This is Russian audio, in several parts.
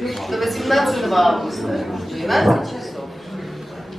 до 18 августа, 12 часов,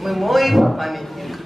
мы моем памятник.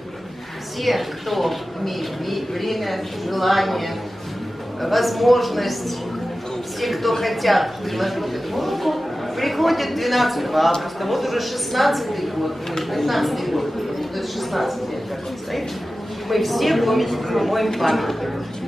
Все, кто имеет время, желание, возможность, все, кто хотят приложить руку, приходят 12 августа, вот уже 16 год, 15 год, то есть 16 лет, как он стоит, мы все будем моем памятник.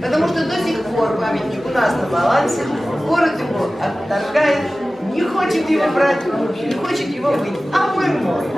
Потому что до сих пор памятник у нас на балансе, город его отторгает, не хочет его брать, не хочет его быть, а мы моем.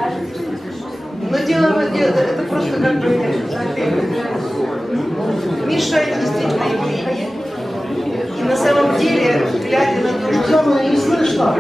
Но дело, дело это просто как бы мешает действительно явление. И на самом деле, глядя на то, что не слышно,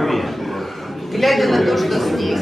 глядя на то, что здесь,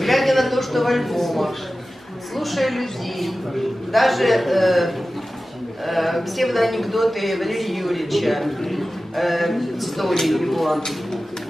глядя на то, что в альбомах, слушая людей, даже э, э, псевдоанекдоты Валерия Юрьевича, э, истории его,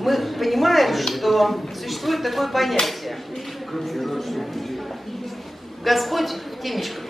мы понимаем, что существует такое понятие. Господь в темечко.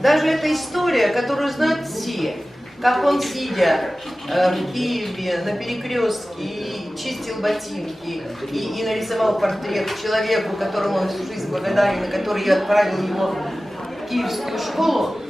Даже эта история, которую знают все, как он, сидя э, в Киеве на перекрестке, и чистил ботинки, и, и нарисовал портрет человеку, которому он всю жизнь благодарен, и который отправил его в киевскую школу,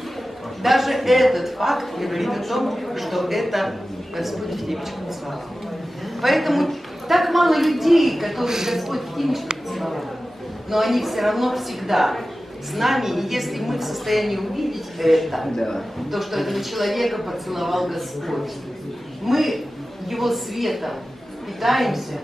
даже этот факт говорит о том, что это Господь темечко поцеловал. Поэтому так мало людей, которые Господь в темечко поцеловал, но они все равно всегда с нами, и если мы в состоянии увидеть это, да. то, что этого человека поцеловал Господь, мы его светом питаемся,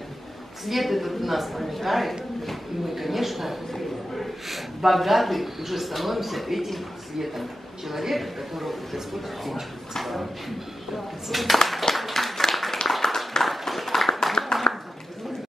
свет этот в нас проникает, и мы, конечно, богаты уже становимся этим светом человека, которого Господь поцеловал.